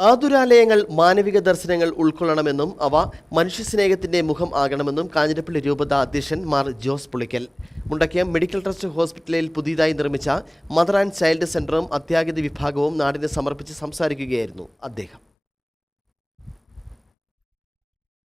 ആതുരാലയങ്ങൾ മാനവിക ദർശനങ്ങൾ ഉൾക്കൊള്ളണമെന്നും അവ മനുഷ്യസ്നേഹത്തിന്റെ മുഖം ആകണമെന്നും കാഞ്ഞിരപ്പള്ളി രൂപത അധ്യക്ഷൻ മാർ ജോസ് പുളിക്കൽ. മുണ്ടക്കയം മെഡിക്കൽ ട്രസ്റ്റ് ഹോസ്പിറ്റലിൽ പുതിയതായി നിർമ്മിച്ച മദർ ആൻഡ് ചൈൽഡ് സെന്ററും അത്യാഗത വിഭാഗവും നാടിന് സമർപ്പിച്ച് സംസാരിക്കുകയായിരുന്നു അദ്ദേഹം.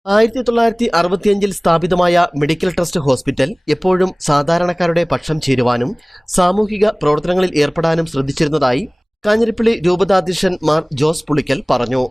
ആയിരത്തി തൊള്ളായിരത്തി അറുപത്തിയഞ്ചിൽ സ്ഥാപിതമായ മെഡിക്കൽ ട്രസ്റ്റ് ഹോസ്പിറ്റൽ എപ്പോഴും സാധാരണക്കാരുടെ പക്ഷം ചേരുവാനും സാമൂഹിക പ്രവർത്തനങ്ങളിൽ ഏർപ്പെടാനും ശ്രദ്ധിച്ചിരുന്നതായി കാഞ്ഞിരപ്പള്ളി രൂപതാധ്യക്ഷൻ മാർ ജോസ് പുളിക്കൽ പറഞ്ഞു.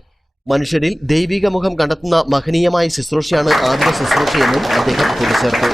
മനുഷ്യരിൽ ദൈവിക മുഖം കണ്ടെത്തുന്ന മഹനീയമായ ശുശ്രൂഷയാണ് ആദ്യ ശുശ്രൂഷയെന്നും അദ്ദേഹം കൂട്ടിച്ചേർത്തു.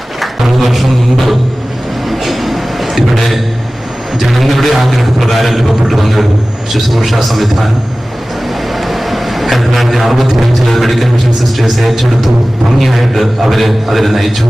വർഷം മുമ്പ് ഇവിടെ ജനങ്ങളുടെ ആഗ്രഹപ്രകാരം രൂപപ്പെട്ടു വന്ന ഒരു ശുശ്രൂഷ സംവിധാനം. ആയിരത്തി തൊള്ളായിരത്തി അറുപത്തി അഞ്ചിൽ മെഡിക്കൽ മിഷൻ സിസ്റ്റേഴ്സ് ഏറ്റെടുത്തു. ഭംഗിയായിട്ട് അവർ അതിനെ നയിച്ചു.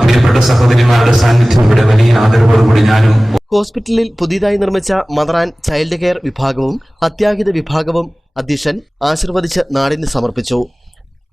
പ്രിയപ്പെട്ട സഹോദരിമാരുടെ സാന്നിധ്യം ഇവിടെ വലിയ ആദരവോടുകൂടി ഞാനും ഹോസ്പിറ്റലിൽ പുതിയതായി നിർമ്മിച്ച മദർ ആൻഡ് ചൈൽഡ് കെയർ വിഭാഗവും അത്യാഹിത വിഭാഗവും അധ്യക്ഷൻ ആശീർവദിച്ച് നാടിന് സമർപ്പിച്ചു.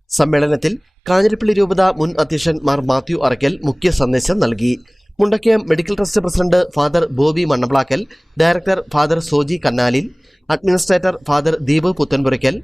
സമ്മേളനത്തിൽ കാഞ്ഞിരപ്പള്ളി രൂപത മുൻ അധ്യക്ഷൻ മാർ മാത്യു അറക്കൽ മുഖ്യ സന്ദേശം നൽകി. Mundakayam medical trust president father Bobby Mannaplackal director father Soji Kannalil administrator father Deep Puthenpurackal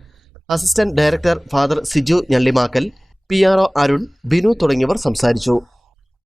assistant director father Siju Njallimakkal P R O Arun Binu തുടങ്ങിയവർ സംസാരിച്ചു.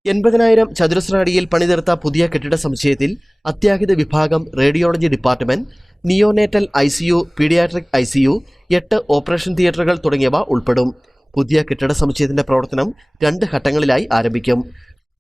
എൺപതിനായിരം ചതുരശ്ര അടിയിൽ പണിതീർത്ത പുതിയ കെട്ടിട സമുച്ചയത്തിൽ അത്യാഹിത വിഭാഗം radiology department neonatal I C U paediatric I C U എട്ട് ഓപ്പറേഷൻ തിയേറ്ററുകൾ തുടങ്ങിയവ ഉൾപ്പെടും. പുതിയ കെട്ടിട സമുച്ചയത്തിന്റെ പ്രവർത്തനം രണ്ട് ഘട്ടങ്ങളിലായി ആരംഭിക്കും.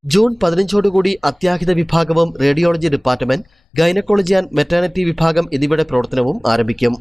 ജൂൺ പതിനഞ്ചോടുകൂടി അത്യാഹിത വിഭാഗവും radiology department gynaecology and maternity വിഭാഗം എന്നിവയുടെ പ്രവർത്തനവും ആരംഭിക്കും.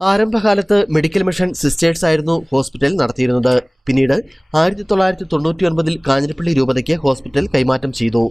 ആരംഭകാലത്ത് മെഡിക്കൽ മിഷൻ സിസ്റ്റേഴ്സ് ആയിരുന്നു ഹോസ്പിറ്റൽ നടത്തിയിരുന്നത്. പിന്നീട് ആയിരത്തി തൊള്ളായിരത്തി തൊണ്ണൂറ്റി ഒൻപതിൽ കാഞ്ഞിരപ്പള്ളി രൂപതയ്ക്ക് ഹോസ്പിറ്റൽ കൈമാറ്റം ചെയ്തു.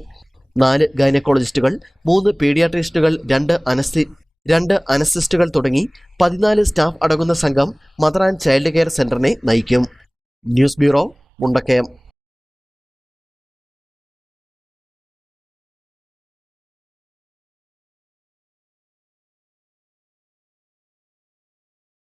നാല് ഗൈനക്കോളജിസ്റ്റുകൾ മൂന്ന് പീഡിയാട്രിസ്റ്റുകൾ രണ്ട് അനസ്തി രണ്ട് അനസിസ്റ്റുകൾ തുടങ്ങി പതിനാല് സ്റ്റാഫ് അടങ്ങുന്ന സംഘം മദർ ആൻഡ് ചൈൽഡ് കെയർ സെന്ററിനെ നയിക്കും. News bureau Mundakayam.